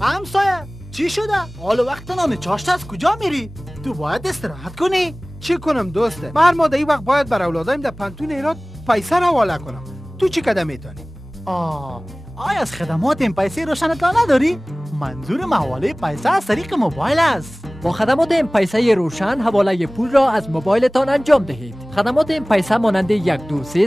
همسایه چی شده حال وقت نامه چاشت از کجا میری تو باید استراحت کنی چی کنم دوسته من ما این وقت باید بر اولادایم در پنتون ایراد پیسه حواله کنم تو چی کده می‌تونی آه آیا از خدمات این پیسه روشنتان نداری منظور محواله پیسه از طریق موبایل است با خدمات این پیسه روشن حواله پول را از موبایلتان انجام دهید. خدمات این پیسه مانند یک دو سه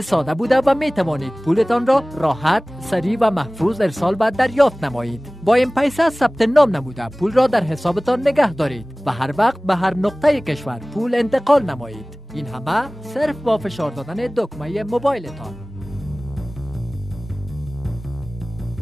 ساده بوده و می توانید پولتان را راحت سریع و محفوظ ارسال و دریافت نمایید. با این پیسه ثبت نام نموده پول را در حسابتان نگه دارید و هر وقت به هر نقطه کشور پول انتقال نمایید. این همه صرف با فشار دادن دکمه موبایلتان.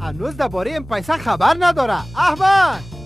هنوز درباره پیسه خبر نداره. احمد!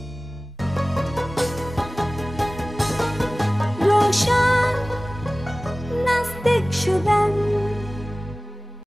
नस्तिक्षुगन्